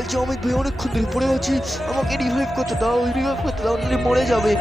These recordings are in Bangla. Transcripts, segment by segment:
আছে অমিত ভাই অনেকক্ষণ ধরে পড়ে আছি আমাকে রিভাইভ করতে দাও রিভাইভ করতে দাও নাহলে মরে যাবে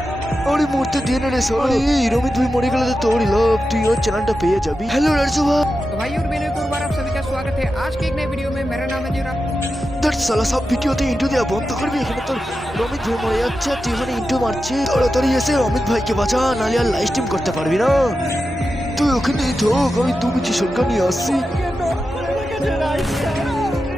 আরে মরতে দিয়ে না রে সরি রমিত ভাই মরে গেলে তো তোরই লাভ তুই ওর চ্যানেলটা পেয়ে যাবি হ্যালো রাজু ভাই तो भाई और बहनों एक और बार आप सभी का स्वागत है आज के एक नए वीडियो में मेरा नाम है जी और आप দেখ সালা সব ভিডিওতে ইন্টু দেওয়া বন্ধ করবি এখানে তোর রমিত ভাই মরে যাচ্ছে তুই এখানে ইন্টু মারছিস তাড়াতাড়ি এসে রমিত ভাইকে বাঁচা নাহলে আর লাইভ স্ট্রিম করতে পারবি না তুই ওখানেই থাক আমি দু বিচি সরকার নিয়ে আসছি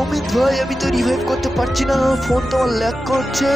অমিত ভাই, আমি তো রিভাইভ করতে পারছি না। ফোন তো আমার ল্যাক করছে।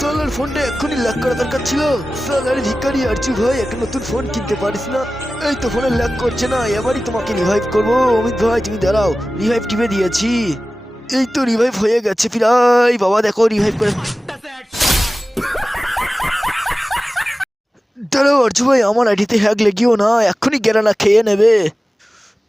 সালার ফোনটা এক্ষুনি ল্যাক করা দরকার ছিল। সালার ভিকারি আরচু ভাই, একটা নতুন ফোন কিনতে পারিস না। এই তো ফোনে ল্যাক করছে না, এবারই তোমাকে রিভাইভ করব। অমিত ভাই, তুমি দাঁড়াও রিভাইভ টিপে দিয়েছি। এই তো রিভাইভ হয়ে গেছে প্রায় বাবা, দেখো রিভাইভ করে দাঁড়াও, অর্জু ভাই, আমার আইডিতে হ্যাক লেগিও না, এক্ষুনি গেরানা খেয়ে নেবে।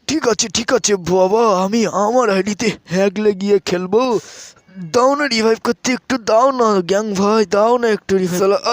ঠিক আছে ঠিক আছে, বাবা, আমি আমার আইডিতে হ্যাক লেগিয়ে খেলব। দাও না রিভাইভ করতে, একটু দাও না গ্যাং ভাই, দাও না একটু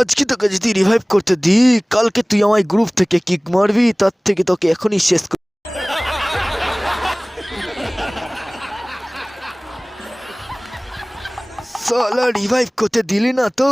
আজকে তোকে যদি রিভাইভ করতে দিই, কালকে তুই আমায় গ্রুপ থেকে কিক মারবি, তার থেকে তোকে এখনই শেষ সালা রিভাইভ করতে দিলি না তো?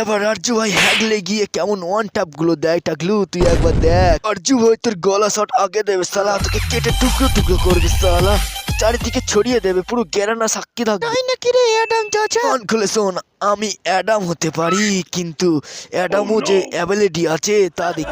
এবার আরজু ভাই হ্যাগলে গিয়ে কেমন ওয়ান ট্যাপগুলো দেয় টাকলু তুই একবার দেখ। আরজু ভাই তোর গলা শট আগে দেবে সালা তোকে কেটে টুকরো টুকরো করবি সালা চারিদিকে ছড়িয়ে দেবে পুরো গেরানা সাক্ষী থাকবে। তাই নাকি রে অ্যাডাম চাচা? কান খুলে শোন আমি অ্যাডাম হতে পারি কিন্তু অ্যাডামও যে অ্যাবিলিটি আছে তা দেখ।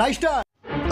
রাইস্টার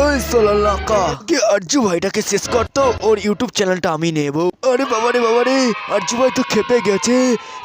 ওই সোলালাকা কি আরজু ভাইটাকে শেষ করতো? ওর ইউটিউব চ্যানেলটা আমি নেব। আরে বাবা রে বাবা রে আরজু ভাই তো খেপে গেছে।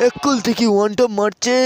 একুল থেকে ওয়ান টপ মারছে।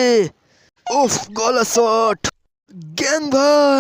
ওফ গলা শট। গ্যাং ভাই।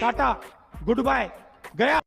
টাটা গুড বাই গয়া।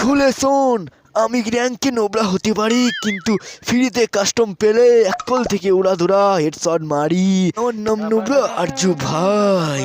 খুলে শোন। আমি র্যাঙ্কে নোবরা হতে পারি, কিন্তু ফ্রিতে কাস্টম পেলে এক কল থেকে উড়াধুরা হেডশট মারি। আমার নাম নোবরা আরজু ভাই।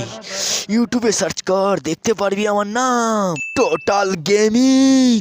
ইউটিউবে সার্চ কর, দেখতে পারবি আমার নাম। টোটাল গেমিং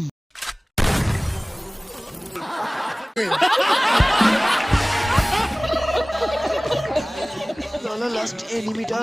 লাস্ট এনিমিটা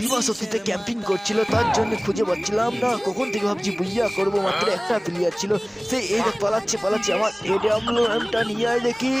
বিমাশক্তিতে ক্যাম্পিং করছিল, তার জন্য খুঁজে পাচ্ছিলাম না। কখন থেকে ভাবছি বুইয়া করব, মাত্র একটা প্লেয়ার ছিল। সে এই পালাচ্ছে পালাচ্ছে, আমার এডামলো এমটা নিয়ে আয় দেখি।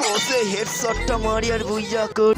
কষে হেডশটটা মারি আর বুইয়া কর